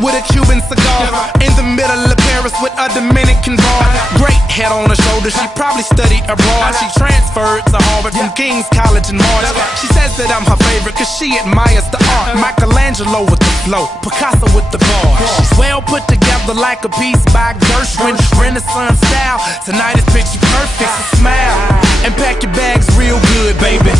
with a Cuban cigar. In the middle of Paris with a Dominican bar. Great head on her shoulder, she probably studied abroad. She transferred to Harvard from King's College in March. She says that I'm her favorite cause she admires the art. Michelangelo with the flow, Picasso with the bar. She's well put together like a piece by Gershwin. Renaissance style. Tonight is picture perfect, so smile. And pack your bags real good, baby.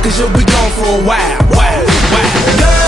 Cause you'll be gone for a while. Wow, wow.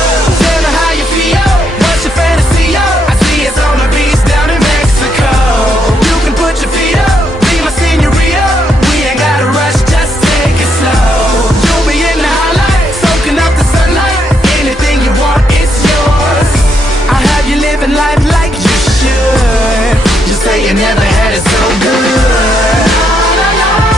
Never had it so good.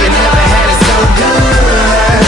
You never had it so good.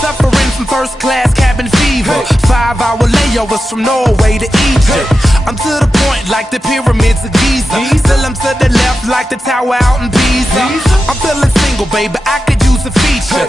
Suffering from first class cabin fever. Five hour layovers from Norway to Egypt. I'm to the point like the pyramids of Giza. Still I'm to the left like the tower out in Pisa. I'm feeling single, baby. I could use a feature.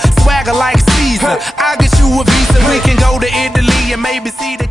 maybe see the